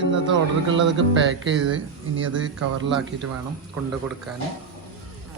ഇന്നത്തെ ഓർഡർക്കുള്ളതൊക്കെ പാക്ക് ചെയ്ത് ഇനി അത് കവറിലാക്കിയിട്ട് വേണം കൊണ്ട് കൊടുക്കാൻ.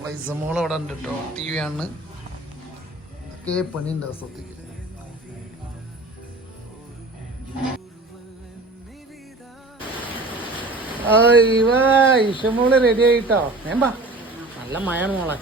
പൈസമോൾ അവിടെ ഉണ്ട് കേട്ടോ ടി വി ആണ്. ഒക്കെ പണിയുണ്ട് അവസരത്തേക്ക് ഇഷമോൾ റെഡി ആയിട്ടോ? നല്ല മഴയാണ് മോളെ.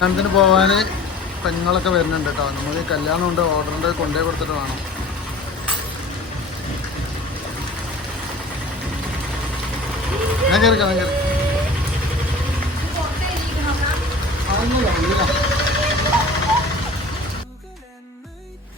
കണ്ടിന് പോവാന് പെങ്ങളൊക്കെ വരുന്നുണ്ട് കേട്ടോ നമ്മൾ കല്യാണം ഉണ്ട് ഓർഡർ ഉണ്ട് കൊണ്ടുപോയി കൊടുത്തിട്ട് വേണം. ഞാൻ കയറി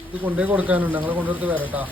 ഇത് കൊണ്ടുപോയി കൊടുക്കാനുണ്ട്. ഞങ്ങൾ കൊണ്ടുകൊടുത്ത് വരട്ടാ.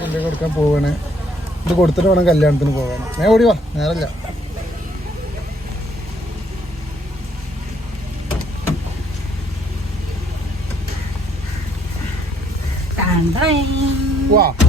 കൊണ്ടേ കൊടുക്കാൻ പോവാണ്. ഇത് കൊടുത്തിട്ട് വേണം കല്യാണത്തിന് പോകാൻ ഞാൻ ഓടി വാ. നേരല്ല.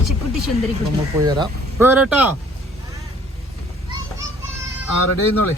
ചിക്കുട്ടി സുന്ദരി നമ്മൾ പോയി വരാം. ഇപ്പൊ വരട്ടാ? ആ റെഡി ആയിന്നോളി.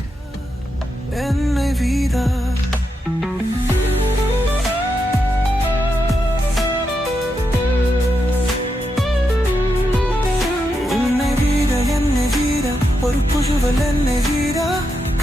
ഉന്നെ വീര എന്നെ വീര ഒരു പുഴുവൽ എന്നെ വീര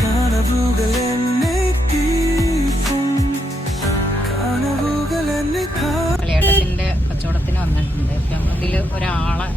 കനവുകൾ എന്നെ വന്നിട്ടുണ്ട്. അപ്പൊ ഒരാളെ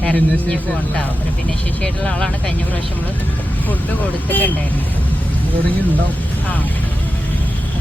തെരഞ്ഞു പോകണ്ട ഒരു ഭിന്നശേഷിയായിട്ടുള്ള ആളാണ് കഴിഞ്ഞ പ്രാവശ്യം നമ്മൾ ഫുഡ് കൊടുത്തിട്ടുണ്ടായിരുന്നു തുടങ്ങി ഉണ്ടാവും ആ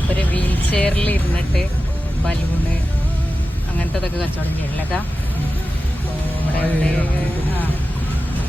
ഒരു വീൽ ചെയറിൽ ഇരുന്നിട്ട് ബലൂണ് അങ്ങനത്തതൊക്കെ കച്ചവടം ചെയ്യലതാ ഇവിടെ എവിടെ ആ.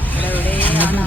ഇവിടെ എവിടെയാണ്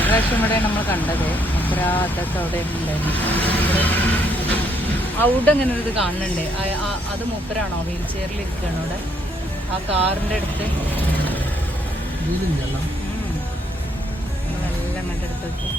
പ്രാവശ്യം ഇവിടെ നമ്മൾ കണ്ടത് അത്ര അതൊക്കെ അവിടെ ഉണ്ടായിരുന്നു അവിടെ അങ്ങനെ ഒരു ഇത് കാണുന്നുണ്ട് അത് മൂപ്പരാണോ വീൽ ചെയറിൽ ഇരിക്കുകയാണ് അവിടെ ആ കാറിന്റെ അടുത്ത്. നല്ല അങ്ങോട്ട് എടുത്ത് വെച്ചു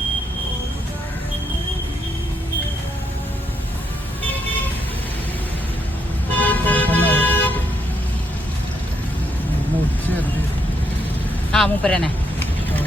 ആ മൂപ്പരനെ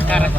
Correct.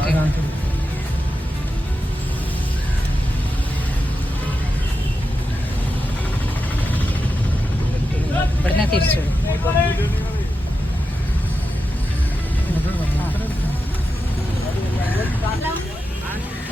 ഇവിടുന്ന് തിരിച്ചു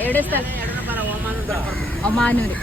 എവിടെ സ്ഥലം? ഒമാനൂര്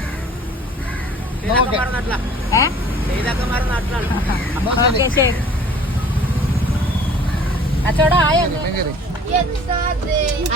അച്ചോടാ ആയോ?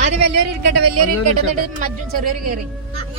ആദ്യം വലിയൊരു ഇരിക്കട്ടെ വലിയൊരു ഇരിക്കട്ടെ എന്നിട്ട് മറ്റും ചെറിയൊരു കേറി.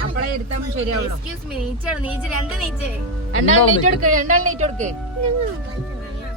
അപ്പളെ ഇരുത്താൻ ശരിയാവും എക്സ്ക്യൂസ് മീ നീച്ചാണ് നീച്ച് രണ്ട് നീച്ചേ. രണ്ടാൾ നീറ്റ് കൊടുക്ക് രണ്ടാൾ നീറ്റ് കൊടുക്ക്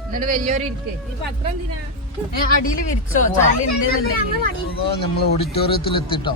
എന്നിട്ട് വലിയൊരു ഇരിക്ക്. അടിയിൽ വിരിച്ചോ? ചളി നമ്മൾ ഓഡിറ്റോറിയത്തിൽ എത്തിട്ടോ?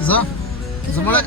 ഇസ, ഇസ മോളെ,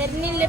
വരുന്നില്ല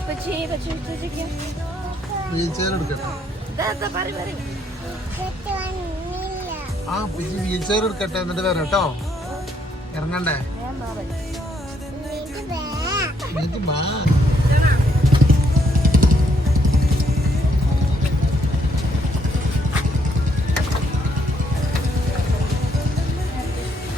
പറ പറ ആ പിജി വീൽ ചെയർ എടുക്കട്ടെ എന്നിട്ട് വരാം കേട്ടോ. ഇറങ്ങണ്ടേ? എന്നിട്ട് ബാ.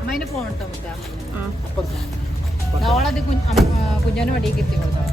അമ്മേനെ പോണട്ടോ ഓളത് കുഞ്ഞാനും വടിയൊക്കെ എത്തി കൊടുത്തോ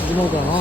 ഇതിനോക്കാണോ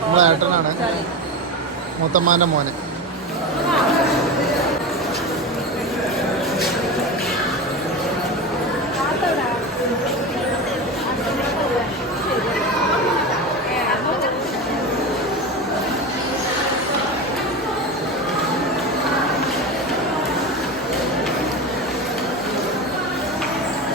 നമ്മളേട്ടനാണ് മൂത്തമ്മാന്റെ മോനെ.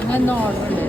അങ്ങനെ ഓർഡർ ഉണ്ട്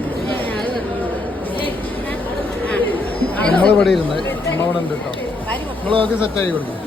നമ്മളിവിടെ ഇരുന്ന് നമ്മളവിടെ ഉണ്ട് കേട്ടോ നമ്മളൊക്കെ സെറ്റായി കൊടുക്കും.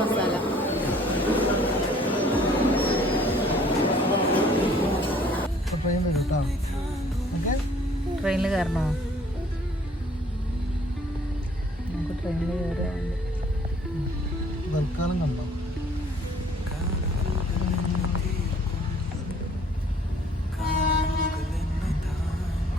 മസാല. ട്രെയിനിൽ കയറണോ നമുക്ക് ട്രെയിനിൽ കയറുകയാണ് കണ്ടോ?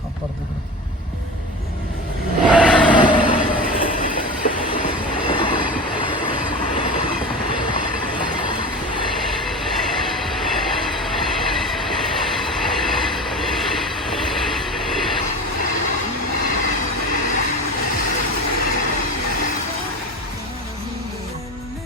അപ്പുറത്തേക്ക്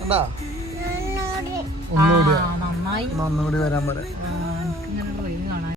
കണ്ടാ ഒന്നുകൂടി നന്നായി. ഒന്നുകൂടി വരാൻ പറയാം